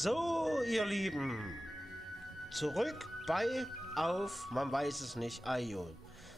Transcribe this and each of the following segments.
So, ihr Lieben. Zurück bei auf, man weiß es nicht, Ion.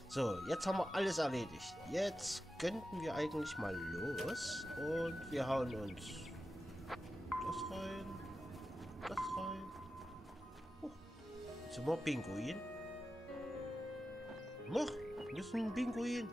So, jetzt haben wir alles erledigt. Jetzt könnten wir eigentlich mal los. Und wir hauen uns das rein, das rein. Oh, sind wir Pinguin? Noch, sind ein Pinguin.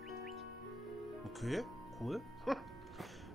Okay, cool.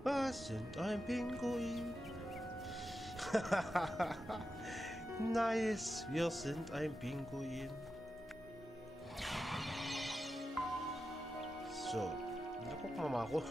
Was sind ein Pinguin? nice, wir sind ein Pinguin. So, dann gucken wir mal rum.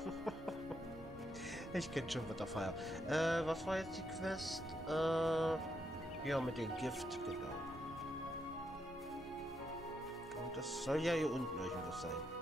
ich kenne schon wieder Feier. Äh, was war jetzt die Quest? Äh, ja, mit dem Gift, genau. Und das soll ja hier unten irgendwo sein.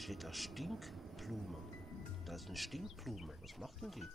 Steht da Stinkblume. Da ist eine Stinkblume. Was macht denn die?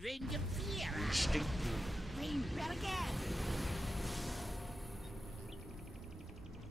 Gibt's hier? Eine Stinkblume.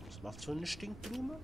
Was macht so eine Stinkblume?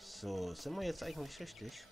So, sind wir jetzt eigentlich richtig?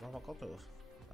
Machen wir Gott auf.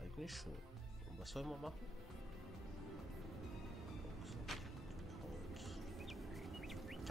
Eigentlich schon. Und was sollen wir machen?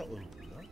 Da unten, ne?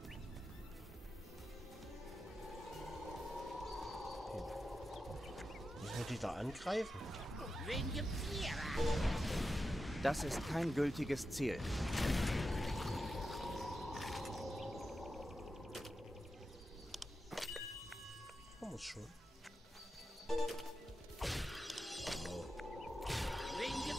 Müssen wir die da angreifen? Das ist kein gültiges Ziel.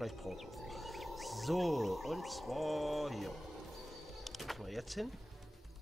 Vielleicht brauchen So, und zwar hier. Müssen wir jetzt hin?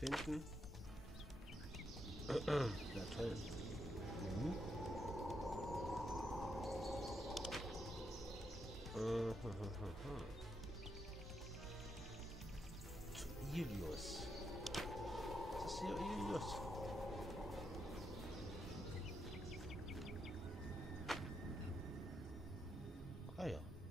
Finden. Na toll. Mhm. Zu Ilios. Das ist hier Ilios.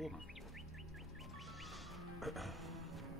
Oben.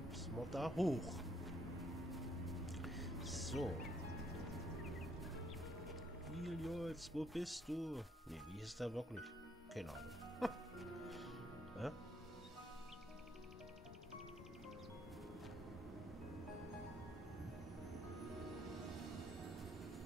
Müssen wir da hoch. So. Ilios, wo bist du? Nee, wie ist der wirklich? Keine Ahnung. Hä?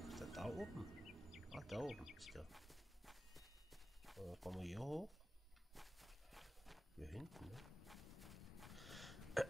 Ist der da oben? Ah, da oben ist der. Äh, kommen wir hier hoch? Hier hinten, ne? Da,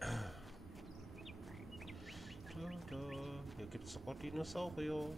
da. Hier gibt es noch Dinosaurier.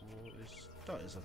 Wo ist... Da ist er.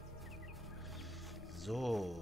So.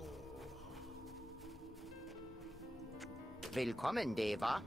Willkommen, Deva.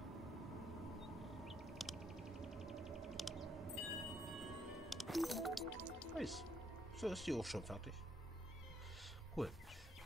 Nice. So ist die auch schon fertig. Cool.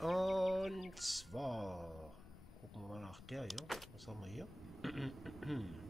Und zwar gucken wir mal nach der hier. Was haben wir hier?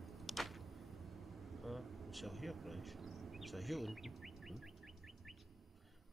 ah, ist ja hier gleich. Ist ja hier unten. Hm?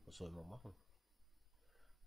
Was sollen wir machen?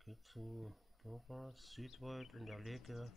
Geht zu Boras, Südwald in der Leke.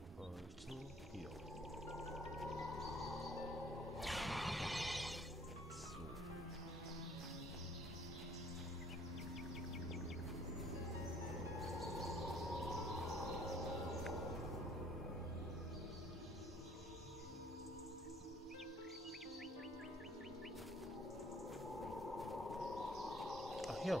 Hier.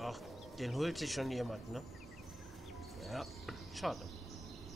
Ach, den holt sich schon jemand, ne? Ja, schade.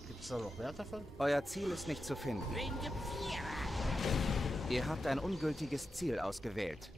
Gibt es da noch mehr davon? Euer Ziel ist nicht zu finden. Wen gibt's hier? Ihr habt ein ungültiges Ziel ausgewählt.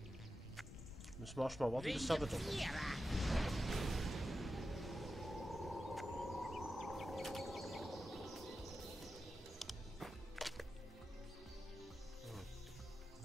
Müssen wir erstmal warten, bis da kommt. hier?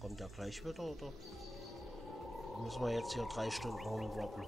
Kommt der gleich wieder, oder? Müssen wir jetzt hier drei Stunden rumwarten.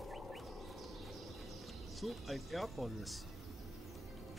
So ein Ärgernis.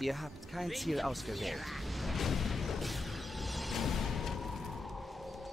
Ihr habt kein Ziel ausgewählt.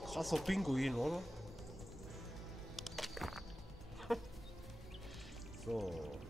Krasser Pinguin, oder? so.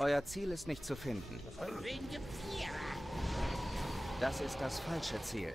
Euer Ziel ist nicht zu finden. Das ist das falsche Ziel.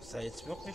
Ist er jetzt wirklich?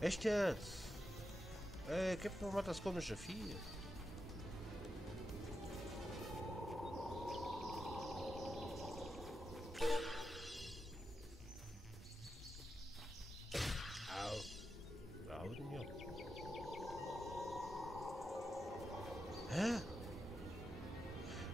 Echt jetzt? Ey, gib mir mal das komische Vieh.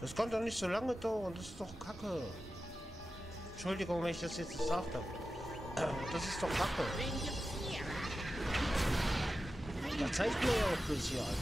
Das kann doch nicht so lange dauern, das ist doch kacke. Entschuldigung, wenn ich das jetzt gesagt habe. Das ist doch kacke. Da zeigt mir ja auch bloß hier an.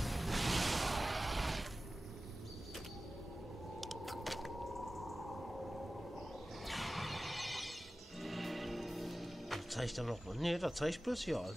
Zeigt er noch mal. Nee, da zeigt bloß hier an.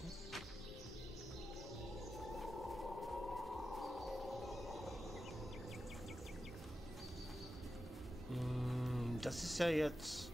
Das ist ja jetzt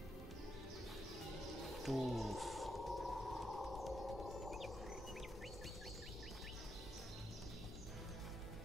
doof.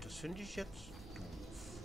Das finde ich jetzt doof.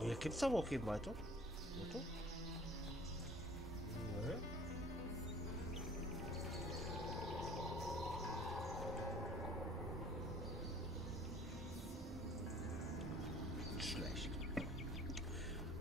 Oh, hier gibt es aber auch keinen weiter. Oder?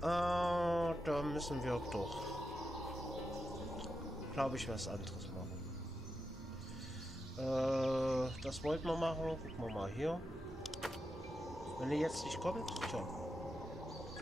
Ah, da müssen wir doch, glaube ich, was anderes machen. Äh, das wollten wir machen. Gucken wir mal hier. Wenn ihr jetzt nicht kommt, tja.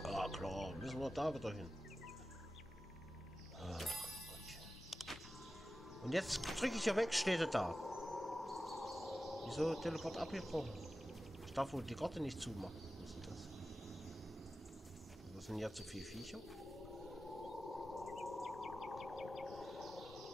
Ah, klar, müssen wir da wieder hin. Gottchen. Und jetzt drücke ich ja weg, steht er da. Wieso Teleport abgebrochen? Ich darf wohl die Karte nicht zumachen. Was ist das? Das sind ja zu viele Viecher.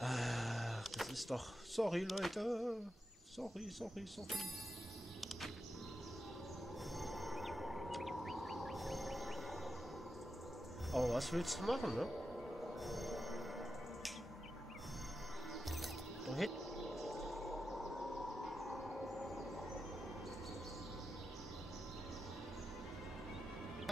Ach, das ist doch... Sorry, Leute. Sorry, sorry, sorry. Aber was willst du machen, ne?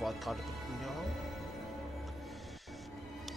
War gerade ja.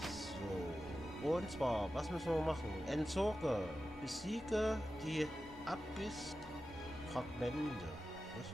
So. Und zwar, was müssen wir machen? Entsorge. Besiege die Abyss-Fragmente. Was?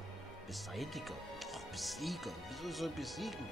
Beseitige. Ach, besiege. Wieso soll besiegen?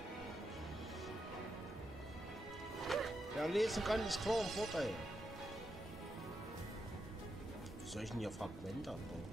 Ja, lesen kann ist klar ein Vorteil. Wie soll ich denn hier Fragmente abbauen?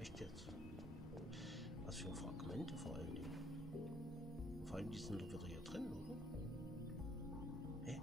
Echt jetzt? Was für Fragmente vor allen Dingen? Vor allem die sind doch wieder hier drin, oder? Hä?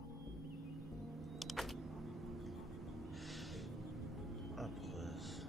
Abriss.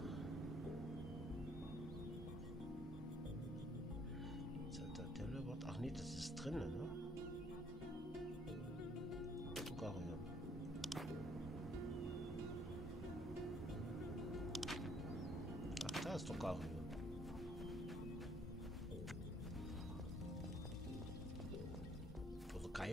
Zitadelle wird. Ach nee, das ist drin, ne?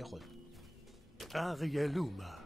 Kairon. Arieluma.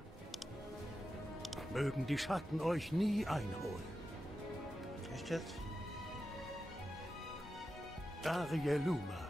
Mögen die Schatten euch nie einholen. Echt jetzt? Arieluma.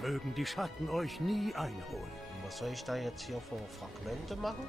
Mögen die Schatten euch nie einholen. Was soll ich da jetzt hier für Fragmente machen?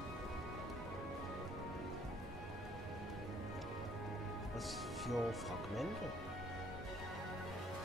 Was für Fragmente?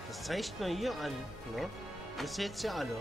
Das zeigt mir hier an, ne? Ihr seht ja alle.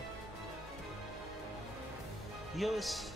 Hier ist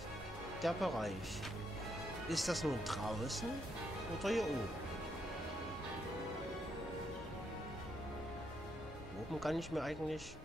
der Bereich. Ist das nun draußen oder hier oben? Oben kann ich mir eigentlich...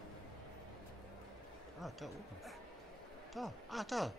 Ah, da oben. Da. Ah, da.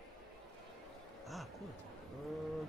Ah, cool. Äh,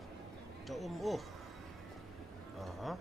da oben auch. Aha.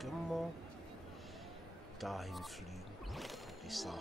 Können wir dahin fliegen. Ich sag.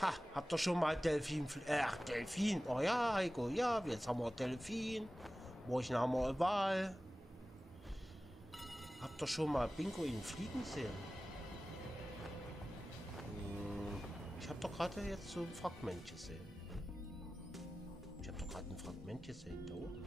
Ha, habt ihr schon mal Delfin... Äh, Delfin. Oh ja, Heiko. Ja, jetzt haben wir Delfin. Morgen haben wir Wahl. Habt ihr schon mal Bingo in Fliegen sehen? Hm, Ich habe doch gerade jetzt so ein Fragment gesehen. Ich habe doch gerade ein Fragment gesehen, da oben.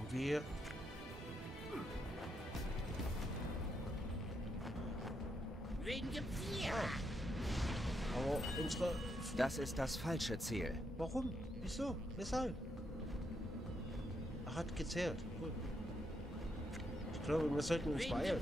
Und wir... Aber unsere... Das ist das falsche Ziel. Warum? Wieso? Weshalb? Er hat gezählt. Gut. Ich glaube, wir sollten uns beeilen.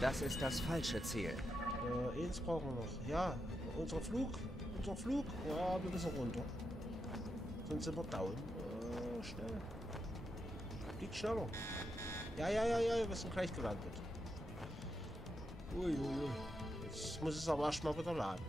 Das ist das falsche Ziel. Äh, eins brauchen wir noch. Ja, unser Flug. Unser Flug. Ja, wir müssen runter. Sonst sind wir down. Äh, schnell. Flieg schneller. Ja, ja, ja, ja, wir sind gleich gelandet. Uiuiui. Ui, ui. Jetzt muss es aber erstmal wieder laden.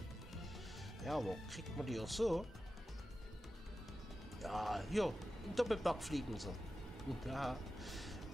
Ja, aber kriegt man die auch so? Ja, hier. Im Doppelback fliegen sie. Ja.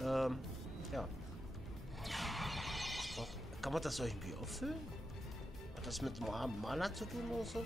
Ähm, ja. Kann man das irgendwie auffüllen? Hat das mit Mana zu tun oder so?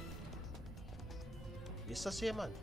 Ist das jemand?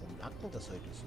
Warum merkt man das heute so?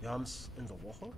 Wir haben es in der Woche.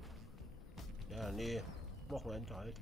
Ja, nee. Wochenende halt.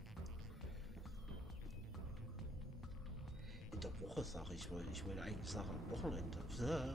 In der Woche sage ich wohl. Ich wollte eigentlich sagen am Wochenende. Ja.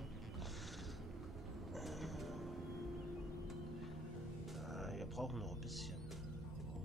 Ah, wir brauchen noch ein bisschen.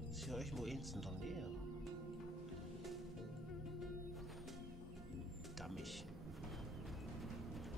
Ist hier irgendwo eins in der Nähe? Dammig.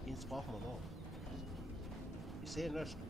Eins brauchen wir noch. Ich sehe nichts.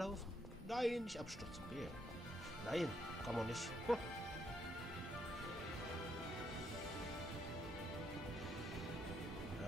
Hochlaufen? Nein, nicht abstürzen. B. Nein, kann man nicht. Hm.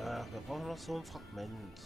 Ja, wir brauchen noch so ein Fragment.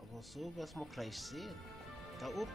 Aber so was wir gleich sehen. Da oben.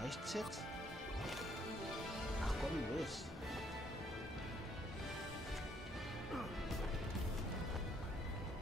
Reicht's jetzt? Ach komm, los.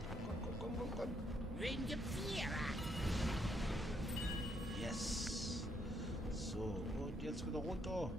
Komm, komm, komm, komm, komm. Wen gibt's hier? Yes. So, und jetzt wieder runter.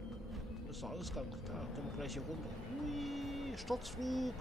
Wo ist der Ausgang? Da kommen wir gleich hier runter. Ui, Sturzflug.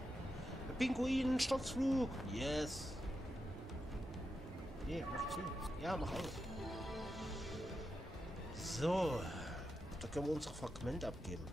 Der Pinguin, Sturzflug. Yes. Nee, mach zu. Ja, mach aus. So. Da können wir unser Fragment abgeben.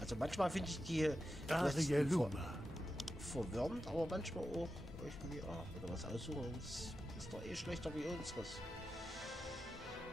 Also manchmal finde ich die ver verwirrend, aber manchmal auch irgendwie, ah, oder was aussuchen, ist, ist doch eh schlechter wie unseres.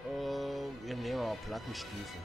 Äh, wir nehmen mal Plattenstiefel.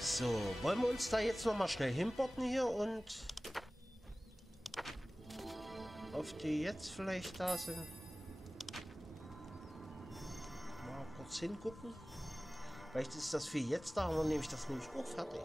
So, wollen wir uns da jetzt noch mal schnell hinbotten hier und auf die jetzt vielleicht da sind? Mal kurz hingucken. Vielleicht ist das für jetzt da, aber nehme ich das nämlich auch fertig.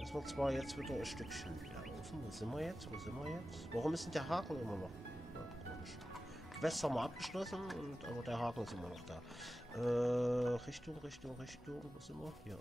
Das wird zwar jetzt wieder ein Stückchen laufen. Wo sind wir jetzt? Wo sind wir jetzt? Warum ist denn der Haken immer noch? Ja, komisch. Quest haben wir abgeschlossen, und, aber der Haken ist immer noch da. Äh, Richtung, Richtung, Richtung. Wo sind wir? Hier.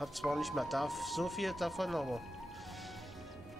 Hab zwar nicht mehr da so viel davon, aber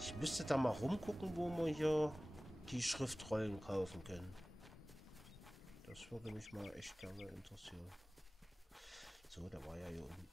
ich müsste da mal rumgucken, wo wir hier die Schriftrollen kaufen können. Das würde mich mal echt gerne interessieren. So, der war ja hier unten.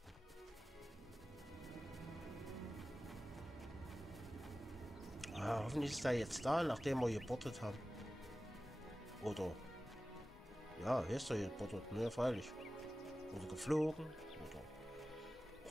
Ah, hoffentlich ist er jetzt da, nachdem wir gebordet haben. Oder... Ja, hier ist er gebordet, ne, freilich. Oder geflogen, oder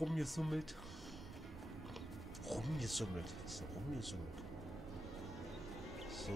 rumgesummelt. Rumgesummelt. Ist rumgesummelt? So.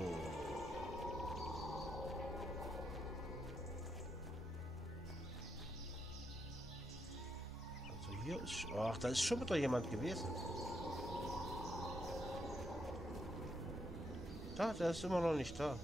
Also hier ist... Ach, da ist schon wieder jemand gewesen. Da, der ist immer noch nicht da.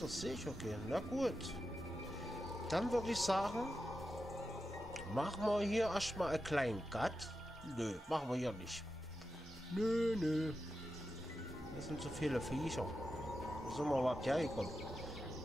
Woanders sicher gehen. Na gut. Dann würde ich sagen, machen wir hier erstmal einen kleinen Cut. Nö, machen wir hier nicht. Nö, nö. Das sind so viele Viecher. Wo sind wir überhaupt hergekommen?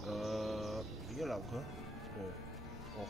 Äh, hier lang, hä? Nö. Oh.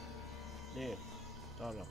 Nee, da lang.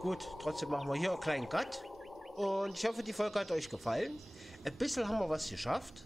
Gut, trotzdem machen wir hier einen kleinen Cut. Und ich hoffe, die Folge hat euch gefallen. Ein bisschen haben wir was geschafft.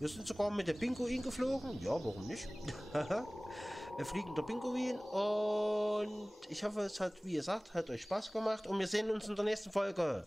Wir sind sogar mit der Pinguin geflogen. Ja, warum nicht? Ein fliegender Pinguin. Und ich hoffe, es hat, wie gesagt, hat euch Spaß gemacht. Und wir sehen uns in der nächsten Folge.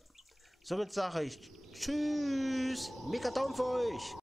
Somit sage ich Tschüss. Mega Daumen für euch.